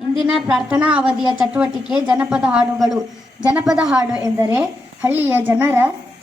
ಇಂದಿನ ಪ್ರಾರ್ಥನಾ ಅವಧಿಯ ಚಟುವಟಿಕೆ ಜನಪದ ಹಾಡುಗಳು. ಜನಪದ ಹಾಡು ಎಂದರೆ ಹಳ್ಳಿಯ ಜನರ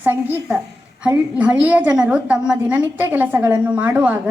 ಸಂಗೀತ. ಹಳ್, ಹಳ್ಳಿಯ ಜನರು ತಮ್ಮ ದಿನನಿತ್ಯ ಕೆಲಸಗಳನ್ನು ಮಾಡುವಾಗ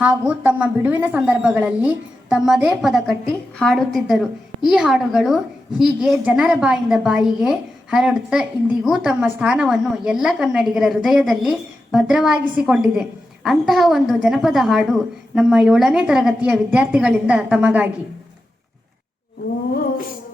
ಹಾಗೂ ತಮ್ಮ ಬಿಡುವಿನ ಸಂದರ್ಭಗಳಲ್ಲಿ ತಮ್ಮದೇ ಪದ ಕಟ್ಟಿ ಹಾಡುತ್ತಿದ್ದರು. ಈ ಹಾಡುಗಳು ಹೀಗೆ ಜನರ ಬಾಯಿಂದ ಬಾಯಿಗೆ ಹರಡುತ್ತಾ ಇಂದಿಗೂ ತಮ್ಮ ಸ್ಥಾನವನ್ನು ಎಲ್ಲ ಕನ್ನಡಿಗರ ಹೃದಯದಲ್ಲಿ ಭದ್ರವಾಗಿಸಿಕೊಂಡಿದೆ. ಅಂತಹ ಒಂದು ಜನಪದ ಹಾಡು ನಮ್ಮ ಏಳನೇ ತರಗತಿಯ ವಿದ್ಯಾರ್ಥಿಗಳಿಂದ ತಮಗಾಗಿ. Ooh.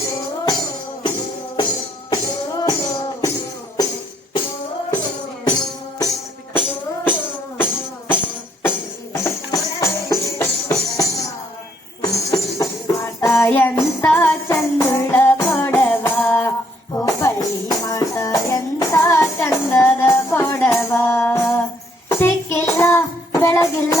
ಬೆಳಗಿಲ್ಲ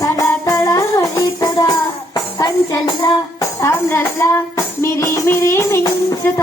ತಳ ತಳ ಹೊಳಿತದ ಕಂಚಲ್ಲ ತಾಮ್ರಲ್ಲ ಮಿರಿ ಮಿರಿ ಮಿಂಚುತ್ತ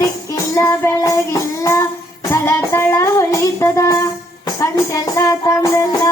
ದಿಕ್ಕಿಲ್ಲ ಬೆಳಗಿಲ್ಲ ತಳ ತಳ ಹೊಳಿತದ ಕಂಚಲ್ಲ ತಾಮ್ರಲ್ಲ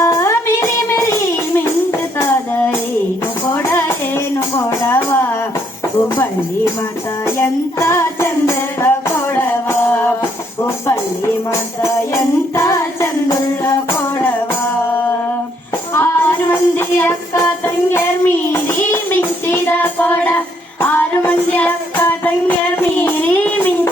ಮಿರಿ ಮಿರಿ ಮಿಂಚುತ್ತದ ಏನು ಕೊಡ ಏನು ಕೊಡವ ಹುಬ್ಬಳ್ಳಿ ಮಾತ ಎಂತ ಚಂದದ ಕೊಡವ ಹುಬ್ಬಳ್ಳಿ ಮಾತ ಎಂತ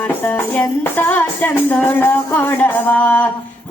ಮಾತ ಎಂತ ಚಂದುಳ ಕೊಡವ?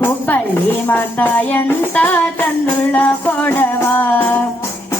ಹುಬ್ಬಳ್ಳಿ ಮಾತ ಎಂತ ಚಂದುಳ ಕೊಡವ?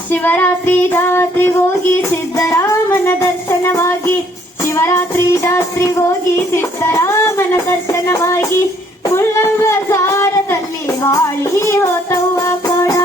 ಶಿವರಾತ್ರಿ ಜಾತ್ರೆಗೋಗಿ ಸಿದ್ದರಾಮನ ದರ್ಶನವಾಗಿ, ಶಿವರಾತ್ರಿ ಜಾತ್ರೆಗೋಗಿ ಸಿದ್ದರಾಮನ ದರ್ಶನವಾಗಿ ಮುಳ್ಳವ್ವ ಸಾರದಲ್ಲಿ ಬಾಳಿ ಹೋತವ್ವ ಕೋಡ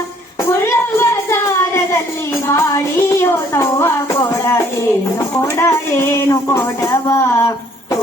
ಮುಳ್ಳವ್ವ ಸಾರದಲ್ಲಿ ಬಾಳಿ ಹೋತವ್ವ ಕೋಡ, ಏನು ಕೋಡ, ಏನು ಕೊಡವ?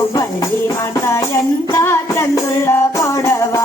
ಹುಬ್ಬಳ್ಳಿ ಮಾತ ಎಂತ ಚಂದುಳ್ಳ ಕೊಡವ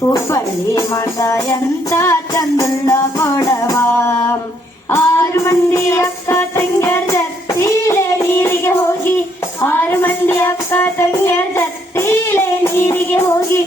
ಹುಬ್ಬಳ್ಳಿ ಮಾತ ಎಂತ ಚಂದುಳ್ಳ ಕೊಡವ ಆರು ಮಂದಿ ಅಕ್ಕ ತಂಗಿಯರ್ ಜತ್ತೀಲೆ ನೀರಿಗೆ ಹೋಗಿ ಆರು ಮಂದಿ ಅಕ್ಕ ತಂಗಿಯರ್ ಜತ್ತೀಲೆ ನೀರಿಗೆ ಹೋಗಿ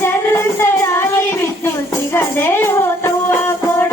ಜರ್ರಂತರಾಗಿ ಬಿದ್ದು ಸಿಗದೆ ಹೋತವ್ವ ಕೊಡ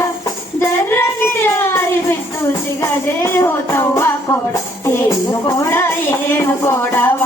ಜರ್ರಂತರಾಗಿ ಬಿದ್ದು ಸಿಗದೆ ಹೋತವ್ವ ಕೊಡ ಏನು ಕೊಡ ಏನು ಕೊಡವ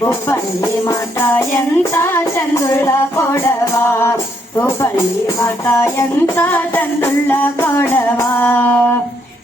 ಹುಬ್ಬಳ್ಳಿ ಮಾತ ಎಂತ ಚಂದುಳ್ಳ ಕೊಡವ ಹುಬ್ಬಳ್ಳಿ ಮಾತ ಎಂತ ಚಂದುಳ್ಳ ಕೊಡವ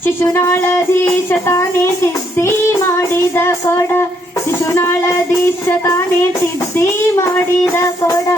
ಶಿಶುನಾಳಧೀಶ ತಾನೇ ಸಿದ್ಧಿ ಮಾಡಿದ ಕೊಡ ಶಿಶುನಾಳಧೀಶ ತಾನೇ ಸಿದ್ಧಿ ಮಾಡಿದ ಕೊಡ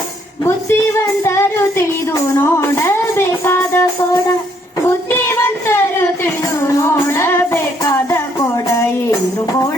ಬುದ್ಧಿವಂತರು ತಿಳಿದು ನೋಡಬೇಕಾದ ಕೊಡ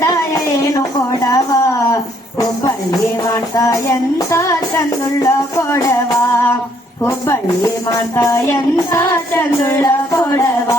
ಏನು ಕೊಡ ಏನು ಕೊಡವ? ಹುಬ್ಬಳ್ಳಿ ಮಾಡ್ತಾ ಎಂತ ಚಂದುಳ್ಳ ಕೊಡವ? ಹುಬ್ಬಳ್ಳಿ ಮಾಡ್ತಾ ಎಂತ ಚಂದುಳ್ಳ ಕೊಡವ?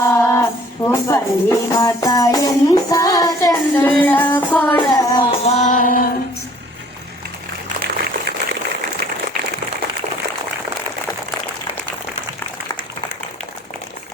ಹುಬ್ಬಳ್ಳಿ ಮಾಡ್ತಾ ಎಂತ ಚಂದುಳ್ಳ ಕೊಡವ?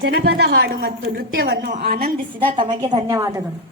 ಜನಪದ ಹಾಡು ಮತ್ತು ನೃತ್ಯವನ್ನು ಆನಂದಿಸಿದ ತಮಗೆ ಧನ್ಯವಾದಗಳು.